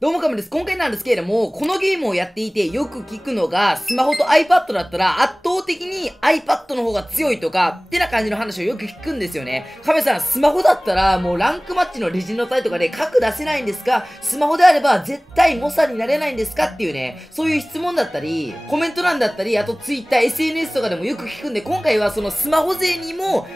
どうもかもです。今回なんですけれども、このゲームをやっていてよく聞くのが、スマホと iPad だったら圧倒的に iPad の方が強いとか、ってな感じの話をよく聞くんですよね。カメさん、スマホだったらもうランクマッチのレジェンド隊とかで核出せないんですか？スマホであれば絶対猛者になれないんですか？っていうね、そういう質問だったり、コメント欄だったり、あと Twitter、SNS とかでもよく聞くんで、今回はそのスマホ勢にも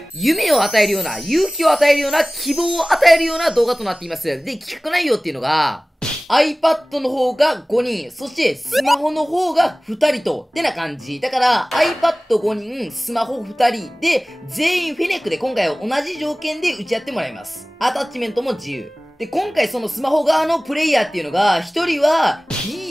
夢を与えるような、勇気を与えるような、希望を与えるような動画となっています。で、企画内容っていうのが、iPad の方が5人、そしてスマホの方が2人と、ってな感じ。だから iPad5 人、スマホ2人で、全員フェネックで今回は同じ条件で打ち合ってもらいます。アタッチメントも自由。で、今回そのスマホ側のプレイヤーっていうのが、1人は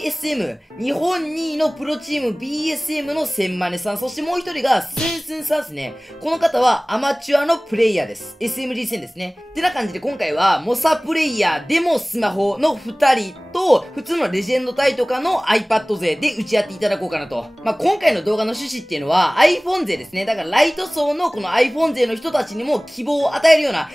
BSM、日本2位のプロチーム BSM の千マネさん、そしてもう一人がスンスンさんですね。この方はアマチュアのプレイヤーです。SMG 戦ですね。ってな感じで今回はモサプレイヤーでもスマホの二人と、普通のレジェンド隊とかの iPad 勢で打ち合っていただこうかなと。まあ、今回の動画の趣旨っていうのは iPhone 勢ですね。だからライト層のこの iPhone 勢の人たちにも希望を与えるような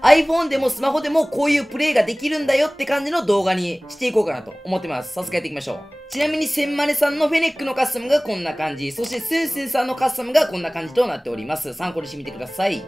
iPhone でもスマホでもこういうプレイができるんだよって感じの動画にしていこうかなと思ってます。早速やっていきましょう。ちなみに、千マネさんのフェネックのカスタムがこんな感じ。そして、スンスンさんのカスタムがこんな感じとなっております。参考にしてみてください。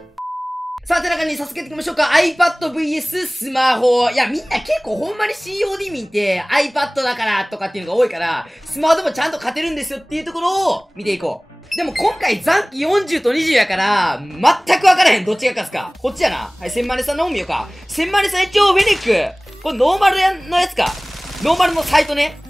さあ、てな感じに早速やっていきましょうか。iPad vs スマホ。いや、みんな結構ほんまに COD 民って iPad だからとかっていうのが多いから、スマホでもちゃんと勝てるんですよっていうところを見ていこう。でも今回残機40と20やから、全くわからへん。どっちが勝つか。こっちやな。はい、千マネさんの本見ようか。千マネさん一応フェネック。これノーマルのやつか。ノーマルのサイトね。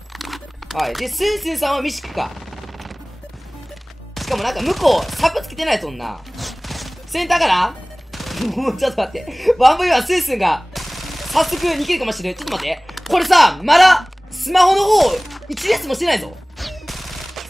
はい。で、スンスンさんは Mythic か。しかもなんか向こう、サプつけてないそんな。センターからもうちょっと待って。 one V はスンスンが、早速逃げるかもしれん。ちょっと待って。これさ、まだ、スマホの方、1列もしてないぞ。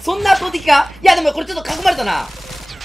そんな圧倒的か？いや、でもこれちょっと囲まれたな。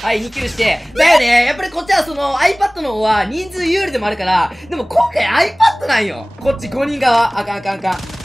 はい、2キルして。だよね。やっぱりこっちはその iPad の方は人数有利でもあるから、でも今回 iPad なんよ。こっち5人側。あかんあかんあかん。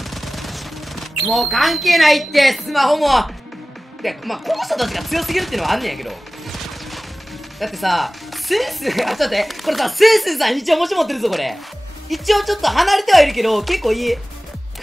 もう関係ないって、スマホも。で、まあ、この人たちが強すぎるっていうのはあんねんやけど。だってさ、スースー、あ、ちょっと待って。これさ、スースーさん一応もし持ってるぞ、これ。一応ちょっと離れてはいるけど、結構いい。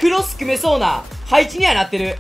クロス組めそうな配置にはなってる。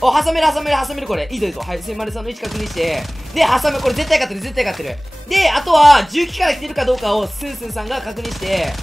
お、挟める挟める挟めるこれ。いいぞいいぞ。はい、千丸さんの位置確認して。で、挟め、これ絶対勝ってる、絶対勝ってる。で、あとは、重機から来てるかどうかを、スンスンさんが確認して、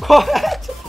これ、ちょっと、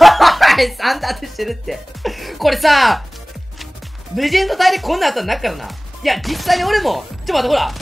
おい、3立てしてるって。これさ、レジェンド隊でこんなんあったらなっからな。いや、実際に俺も、ちょっと、待って、ほら。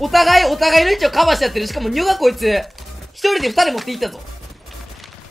お互い、お互いの位置をカバーしちゃってる。しかも、ニョがこいつ、一人で二人持っていったぞ。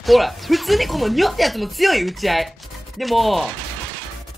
ほら、普通にこのニョってやつも強い打ち合い。でも、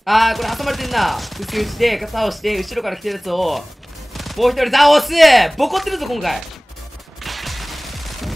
あー、これ挟まれてんな。打ち打ちで、倒して、後ろから来てるやつを、もう一人倒すボコってるぞ、今回。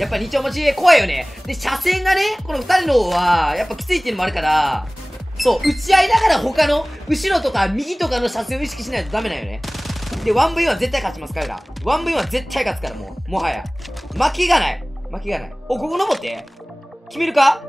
やっぱ二丁持ち怖いよね。で、車線がね、この二人の方は、やっぱきついっていうのもあるから、そう、打ち合いながら他の、後ろとか右とかの車線を意識しないとダメなんよね。で、1V は絶対勝ちます、彼ら。1V は絶対勝つから、もう。もはや。負けがない。負けがない。お、ここ登って決めるか？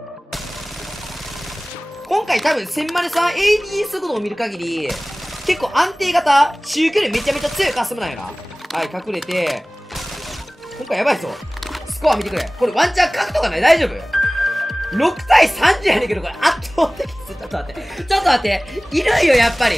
今回多分、千丸さん AD 速度を見る限り、結構安定型、中距離めちゃめちゃ強いカスタムなんよな。はい、隠れて、今回やばいぞ。コア見てくれ。これワンチャン書くとかない大丈夫 ?6 対30やねんけど、これ圧倒的っす。ちょっと待って。ちょっと待って。いるよ、やっぱり。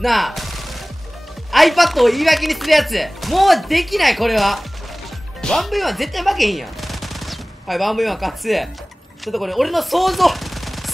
なあ。iPad を言い訳にするやつ。もうできない、これは。1V1 絶対負けへんやん。はい、1V1 勝つ。ちょっとこれ、俺の想像、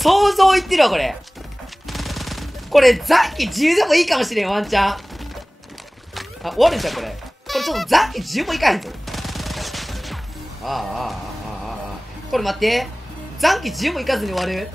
想像言ってるわ、これ。これ、残機10でもいいかもしれん、ワンチャン。あ、終わるんちゃう、これ。これちょっと残機10もいかへんぞ。ああ、ああ、ああ、これ待って。残機10もいかずに終わる？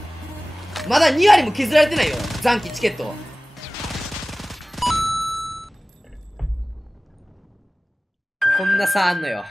まだ2割も削られてないよ。残機チケット。こんな差あんのよ。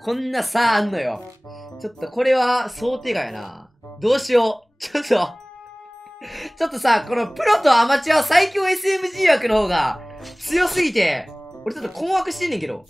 こんな差あんのよ。ちょっとこれは想定外やな。どうしよう。ちょっとちょっとさ、このプロとアマチュア最強 SMG 枠の方が強すぎて、俺ちょっと困惑してんねんけど。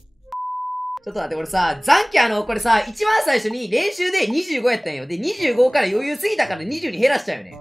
ちょっと待って、俺さ、残機あの、これさ、一番最初に練習で25やったんよ。で、25から余裕すぎたから20に減らしちゃうよね。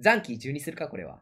残機10にするか、これは。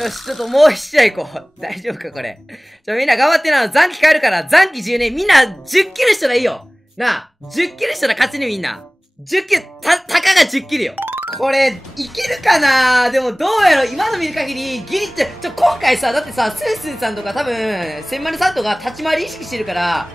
よし、ちょっともう一試合行こう。大丈夫か、これ。ちょ、みんな頑張ってな。残機変えるから、残機10ね。みんな10キルしたらいいよ。なあ、10キルしたら勝ちね、みんな。10キル、た、たかが10キルよ。これ、いけるかな？でもどうやろ？今の見る限り、ギリって、ちょ、今回さ、だってさ、スースーさんとか多分、千丸さんとか立ち回り意識してるから、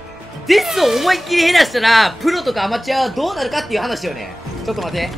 デスを思いっきり減らしたら、プロとかアマチュアはどうなるかっていう話よね。ちょっと待って。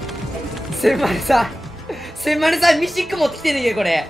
千丸さん。千丸さん、ミシック持ってきてんねんけど、これ。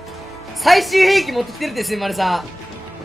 最終兵器持ってきてるって、千丸さん。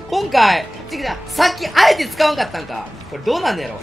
今回、ちくさっきあえて使わんかったんか。これどうなんだやろ？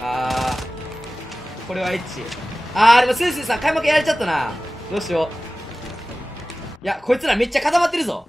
あー。これはエッチ。あー、でもスースーさん、開幕やられちゃったな。どうしよう。いや、こいつらめっちゃ固まってるぞ。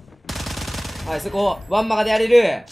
はい、そこ、ワンマガでやれる。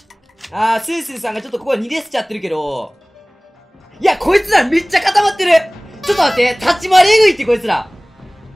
あー、スースーさんがちょっとここ2レスちゃってるけど、いや、こいつらめっちゃ固まってるちょっと待って、立ち回りえぐいってこいつら。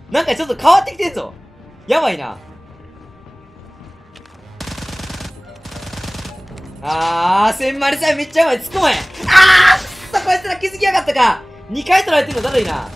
なんかちょっと変わってきてんぞ。やばいな。あー、千丸さんめっちゃうまい。突っ込まへん。あーくっそ、こいつら気づきやがったか。2回取られてるのだるいな。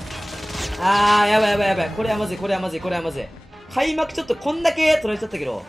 あー、やばいやばいやばい。これはまずい、これはまずい、これはまずい。開幕ちょっとこんだけ取られちゃったけど。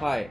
はい。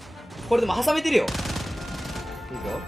これでも挟めてるよ。いいぞ。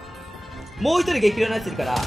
もう一人激量になってるから、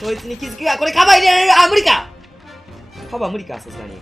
そいつに気づきが、これカバー入れられるあ、無理かカバー無理か、さすがに。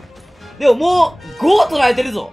でももう、5取られてるぞ。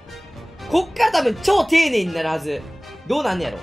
こっから多分超丁寧になるはず。どうなんねやろ。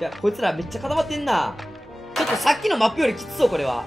いや、こいつらめっちゃ固まってんな。ちょっとさっきのマップよりきつそう、これは。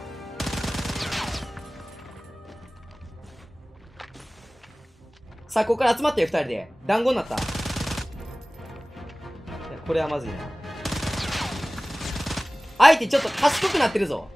さあ、ここから集まってよ、二人で。団子になった。いやこれはまずいな。相手ちょっと賢くなってるぞ。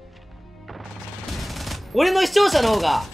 俺の視聴者の方が、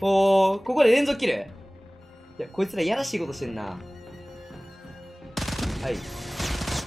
おー、ここで連続キルいや、こいつらやらしいことしてんな。はい。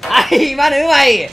はい、今のうまい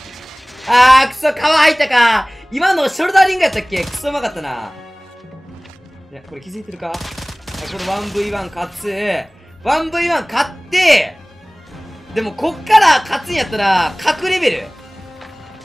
あー、くそ、皮入ったか今のショルダーリングやったっけ？くそうまかったな。いや、これ気づいてるか？あこれ 1V1 勝つ。1V1 勝って、でもこっから勝つんやったら、核レベル。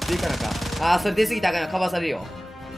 でいかなか。あー、それ出過ぎたらあかんな。かばされるよ。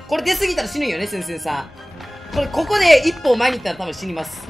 これ出過ぎたら死ぬよね、先生さん。これ、ここで一歩前に行ったら多分死にます。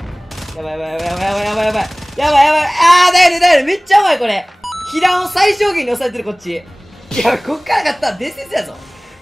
やばいやばいやばいやばいやばいやばい。やばいやばい。あー、だよねだよね。めっちゃうまい、これ。被弾を最小限に抑えてる、こっち。いや、こっから勝ったら伝説やぞ。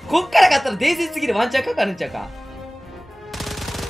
こっから勝ったら伝説すぎるワンチャンかかるんちゃうか。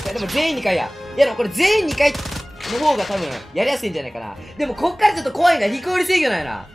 いや、でも全員2回や。いや、でもこれ全員2回の方が多分、やりやすいんじゃないかな。でも、こっからちょっと怖いんだ。リコール制御なんやな。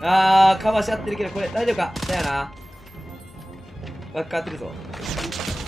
あー、かわし合ってるけど、これ、大丈夫かだよな。輪っかってるぞ。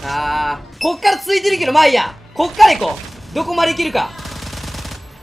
あー、こっから続いてるけど、まあいいや。こっから行こう。どこまで行けるか。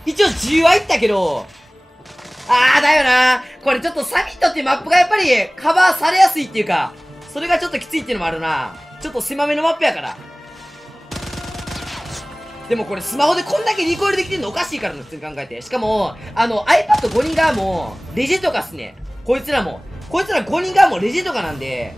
一応10は行ったけど、あーだよなこれちょっとサミットってマップがやっぱりカバーされやすいっていうか、それがちょっときついっていうのもあるなちょっと狭めのマップやから。でもこれスマホでこんだけリコイルできてんのおかしいからな、普通に考えて。しかも、あの iPad5 人側も、レジェとかっすね。こいつらも。こいつら5人側もレジェとかなんで、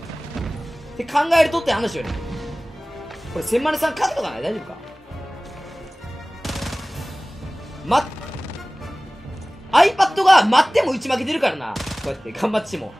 って考えるとって話よね。これ千丸さん勝つとかない？大丈夫か？ま、iPad が待っても打ち負けてるからな。こうやって頑張っても。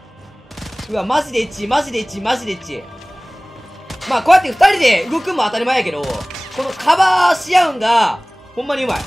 うわ、マジでエッチ、マジでエッチ、マジでエッチ。まあ、こうやって二人で動くも当たり前やけど、このカバーし合うんが、ほんまにうまい。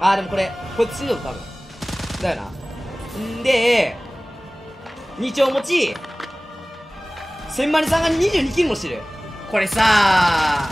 あー、でもこれ、こいつ死ぬぞ、多分。だよな。んで、二丁持ち、千丸さんが22キルもしてる。これさ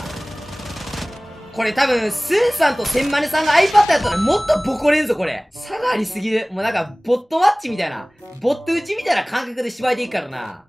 これ多分、スーさんと千丸さんが iPad やったらもっとボコれんぞ、これ。差がありすぎる。もうなんか、ボットマッチみたいな、ボット打ちみたいな感覚で芝居でいくからな。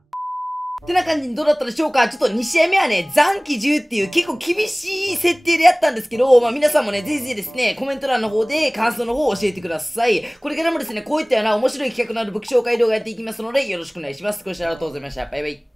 ってな感じにどうだったでしょうかちょっと2試合目はね、残機10っていう結構厳しい設定でやったんですけど、まあ皆さんもね、ぜひぜひですね、コメント欄の方で感想の方を教えてください。これからもですね、こういったような面白い企画のある武器紹介動画やっていきますので、よろしくお願いします。ご視聴ありがとうございました。バイバイ。